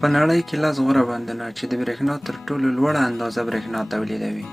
په نړۍ کې لس غوره بندونه چې د برېښنا تر ټولو لوړه اندازه برېښنا تولیدوي.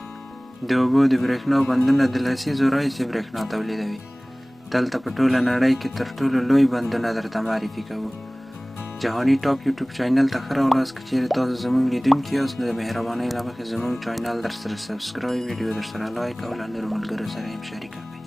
د اوبو د برېښنا بندونه د لسیزو راهیسې برېښنا تولیدوي. دلته په ټوله نړۍ کې تر ټولو لوی بندونه درته معرفي کوو. جهاني ټاپ یوټیوب چینل ته ښه راغلاست که چیرې تاسو زموږ لیدونکي یاست نو د مهربانۍ له مخې زموږ چینل در سره سبسکرایب ویډیو در سره لایک او له نورو ملګرو سره هم شریکه کړئ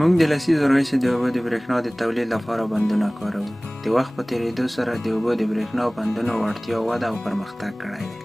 موږ د لسیزو راهیسې د اوبو د برېښنا د تولید لپاره بندونه کاروو. د وخت په تېرېدو سره د اوبو د برېښنا بندونو وړتیا وده او پرمختګ کړی دی.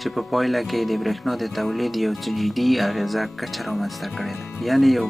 چې په پایله کې د برېښنا د تولید یو څه جدي اغېزه کچه رامنځته کړې ده یعنی یو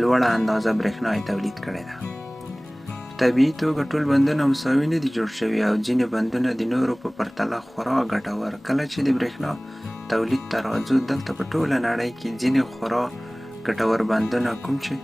لوړه اندازه برېښنا یې تولید کړې ده. په طبیعي توګه ټول بندونه مساوي نه دي جوړ شوي او ځینې بندونه د نورو په پرتله خورا ګټور. کله چې د برېښنا تولید ته راځو دلته په ټوله نړۍ کې ځینې خورا ګټور بندونه کوم چې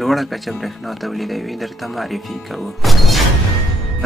لوړه کچه برېښنا تولیدوي درته معرفي کوو.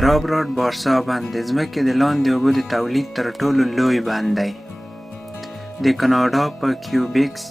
رابرټ بارسا بند د ځمکې د لاندې اوبو د تولید تر ټولو لوی بند دی. د کاناډا په کیوبیکس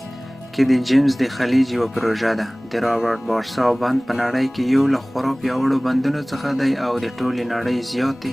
کې د جیمز د خلیج یوه پروژه ده. د رابرټ بارسا بند په نړۍ کې یو له خورا پیاوړو بندونو څخه دی او د ټولې نړۍ زیاتې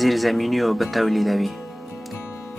زیرزمیني اوبه تولیدوي.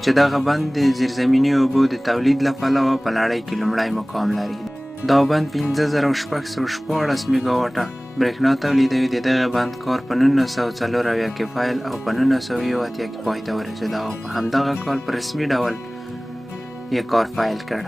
چې دغه بند د زیرزمیني اوبو د تولید له پلوه په نړۍ کې لومړی مقام لري دا بند 15614 میگاواټه برېښنا تولیدوي د دغه بند کار په 1904 کې فایل او په 1901 کې پای ته ورسېد او په همدغه کال په رسمي ډول یې کار فایل کړ.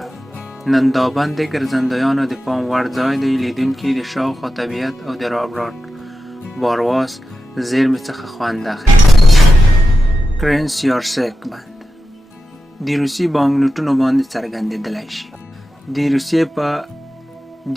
نن دا بند د ګرځندویانو د پام وړ ځای دی لیدونکي د شاوخوا طبیعت او د رابرټ بارواس زیرمې څخه خوند اخلي. کرنس یارسک بند د روسي بانکنوټونو باندې څرګندېدلی شي. د روسیې په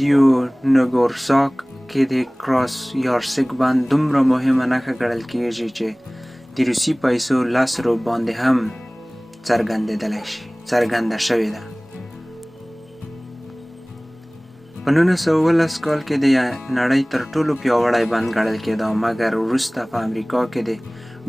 دیونګورساک کې د کراس یارسک بند دومره مهمه نښه ګڼل کیږي چې د روسي پیسو لس رو باندې هم څرګندېدلی شي څرګنده شوې ده. په 1917 کال کې د نړۍ تر ټولو پیاوړی بند ګڼل کېده مګر وروسته په امریکا کې د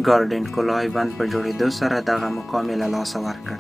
ګارډن کولای بند په جوړېدو سره دغه مقام یې له لاسه ورکړ.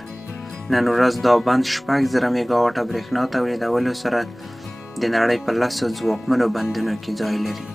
نن ورځ دا بند شپږ زره میګاواټه برېښنا تولیدولو سره د نړۍ په لسو ځواکمنو بندونو کې ځای لري.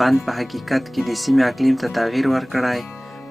بند په حقیقت کې د سیمې اقلیم ته تغییر ورکړی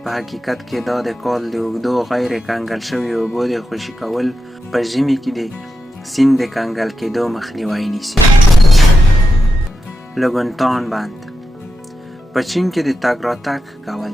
په حقیقت کې دا د کال د اوږدو غیر کنګل شوي اوبو د خوشي کول په ژمي کې د سیند د کنګل کېدو مخنیوی نیسي. لګونتان بند په چین کې د تګ راتګ کول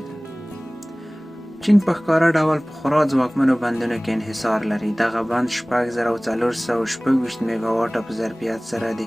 چین په ښکاره ډول په خورا ځواکمنو بندونو کې انحصار لري. دغه بند شپږ زره او څلور سوه شپږ ویشت میګاواټه په ظرفیت سره د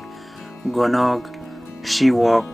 ګوناګ شي واک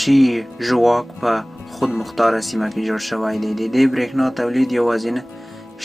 شي ژواک په خود مختاره سیمه کې جوړ شوی دی. د دې برېښنا تولید یوازینه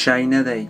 شی نه دی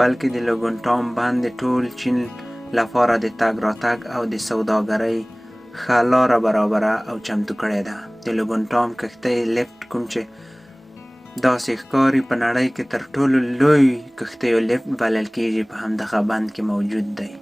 بلکې د لګونټام بند ټول چین لپاره د تګ راتګ او د سوداګرۍ ښه لاره برابره او چمتو کړې ده. د لګونټام کښتۍ لیفټ کوم چې داسې ښکاري په نړۍ کې تر ټولو لوی کښتیو لیفټ بلل کیږي په همدغه بند کې موجود دی.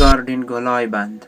ګارډن ګولای بند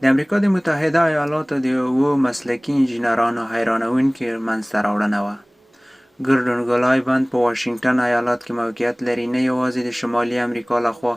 د امریکا د متحده ایالاتو د اوو مسلکي انجینرانو حیرانوونکې منځته راوړنه وه. ګردن ګولای بند په واشنگټن ایالات کې موقعیت لري نه یوازې د شمالي امریکا لخوا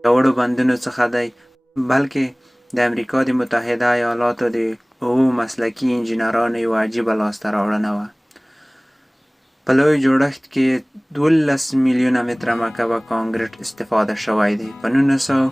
پیاوړو بندونو څخه دی بلکې د امریکا د متحده ایالاتو د اوو مسلکي انجینرانو یوه عجیبه لاسته راوړنه وه. په لوی جوړښت کې دولس میلیونه متره مکعبه کانکریټ استفاده شوی دی. په نولس سوه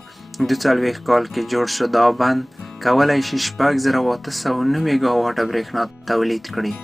دوه څلوېښت کال کې جوړ شو دا بند کولی شي شپږ زره اته سوه نه میګاواټه برېښنا تولید کړي.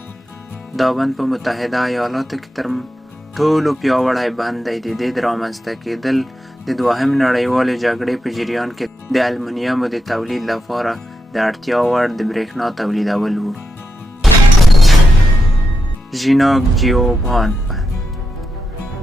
دا بند په متحده ایالاتو کې تر ټولو پیاوړی بند دی. د دې د رامنځته کېدل د دوهم نړیوالې جګړې په جریان کې د المونیمو د تولید لپاره د اړتیا وړ د برېښنا تولیدول وو. ژیناګ جیوبان بند.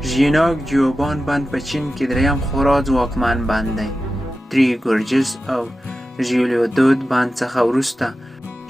ژیناګ جیوبان بند په چین کې دریم خورا ځواکمن بند دی. تری ګورجس او ژیولودود بند څخه وروسته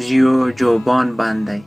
ژیو جوبان بند دی.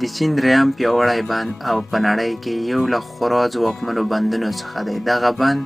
د چین دریم پیاوړی بند او په نړۍ کې یو له خورا ځواکمنو بندونو څخه دی. دغه بند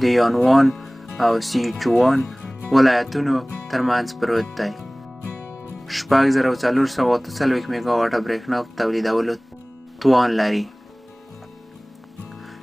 د یانوان او سیچوان ولایتونو ترمنځ پروت دی شپږ زره څلور سوه اته څلوېښت میګاواټه برېښنا تولیدولو توان لري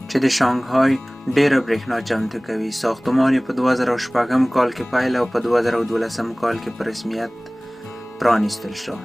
چې د شانګهای ډیره برېښنا چمتو کوي. ساختمان یې په 2006 کال کې پیل او په 2012 کال کې په رسمیت پرانیستل شو.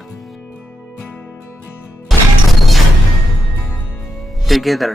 ټګیدر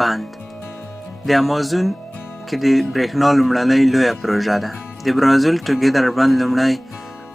بند د امازون کې د برېښنا لومړنۍ لویه پروژه ده. د برازیل ټګیدر بند لومړی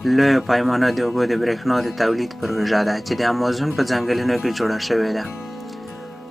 لویه پیمانه د اوبو د برېښنا د تولید پروژه ده چې د امازون په ځنګلونو کې جوړه شوې ده.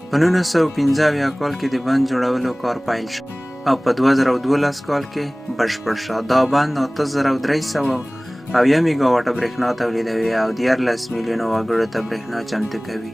په 1915 کال کې د بند جوړولو کار پیل شو او په 2012 کال کې بشپړ شو. دا بند 8300 او یم میگاواټ برېښنا تولیدوي او 14 میلیونه وګړو ته برېښنا چمتو کوي.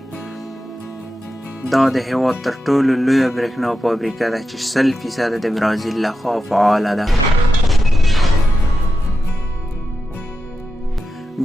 دا د هیواد تر ټولو لویه برېښنا فابریکه ده چې 100 فیصد د برازیل لخوا فعاله ده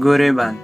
ګورې بند.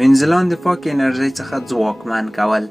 وینزلان د پاک انرژۍ څخه ځواکمن کول.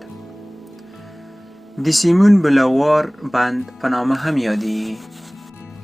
د سیمون بلوار بند په نامه هم یادېږي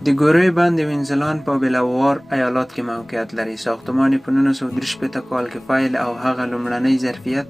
د ګورې بند د وینزلان په بلوار ایالات کې موقعیت لري. ساختمان په 1953 کال کې فایل او هغه لومړنی ظرفیت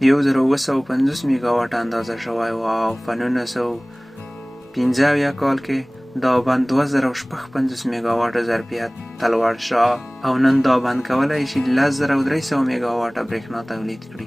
1950 میگاواټ اندازه شوی و او په 1915 کال کې دا بند 2055 میگاواټ ظرفیت لوړ شو او نن دا بند کولی شي 10300 میگاواټ برېښنا تولید کړي.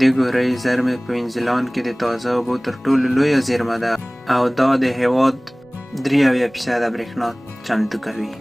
د ګورۍ زیرمې په وینزلان کې د تازه اوبو تر ټولو لویه زیرمه ده او دا د هیواد درې اویا فیصده برېښنا چمتو کوي.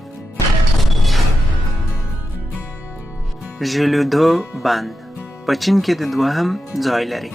ژیلودو بند. په چین کې د دوهم ځای لري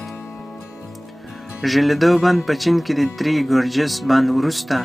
ژیلودو بند په چین کې د تری ګورجس بند وروسته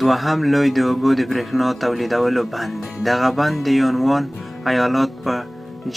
دوهم لوی د اوبو د برېښنا تولیدولو بند دی دغه بند د یونوان ایالات په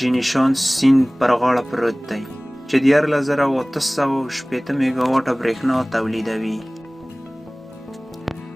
جینیشان سیند پر غاړه پروت دی چې دیارلس زره اته سوه شپېته میګاواټه برېښنا تولیدوي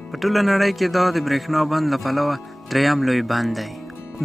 په ټوله نړۍ کې دا د برېښنا بند له پلوه دریم لوی بند دی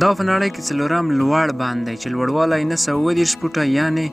دا په نړۍ کې څلورم لوړ بند دی چې لوړوالی نه سوه اووه دېرش فوټه یعنې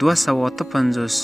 دوه سوه اته پنځوس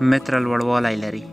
متره لوړوالی لري.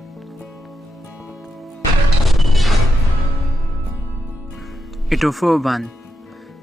ایټوفو بند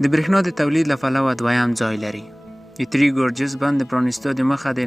د برېښنا د تولید له پلوه دویم ځای لري. د تری ګورجس بند د پرانیستو د مخه د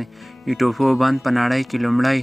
ایټوفو بند په نړۍ کې لومړی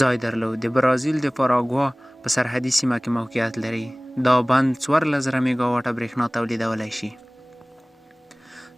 ځای درلود. د برازیل د پاراګوا په سرحدي سیمه کې موقعیت لري. دا بند 1400 میگاواټه برېښنا تولیدولی شي.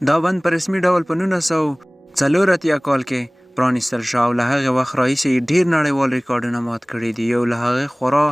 دا بند په رسمي ډول په 1940 کال کې پرانیستل شو او له هغه وخت راهیسې ډیر نړیوال ریکارډونه مات کړي دي. یو له هغه خورا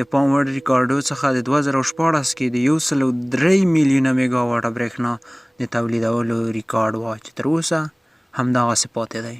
د پام وړ ریکارډو څخه د 2014 کې د 1.3 میلیونه میگاواټه برېښنا د تولیدولو ریکارډ و چې تر اوسه همدغسې پاتې دی.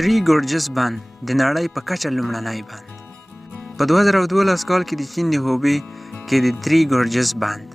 تری ګورجس بند د نړۍ په کچه لومړنی بند. په 2012 کال کې د چین د هوبې کې د تری ګورجس بند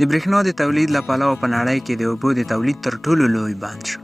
د برېښنا د تولید له پلوه په نړۍ کې د اوبو د تولید تر ټولو لوی بند شو.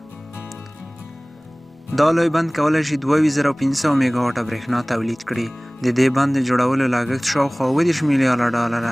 دا لوی بند کولی شي 2500 میگاواټه برېښنا تولید کړي. د دې بند جوړولو لاګښت شاوخوا 20 میلیارډ ډالر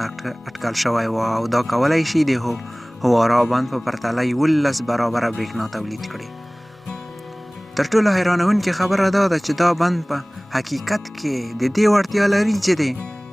اټکل شوی و او دا کولی شي د هوارا بند په پرتله 11 برابره برېښنا تولید کړي. تر ټولو حیرانونکې خبره دا ده چې دا بند په حقیقت کې د دې وړتیا لري چې د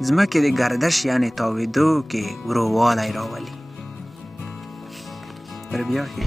ځمکې د گردش یعنی تاویدو کې وروالی راولي переб'яхи.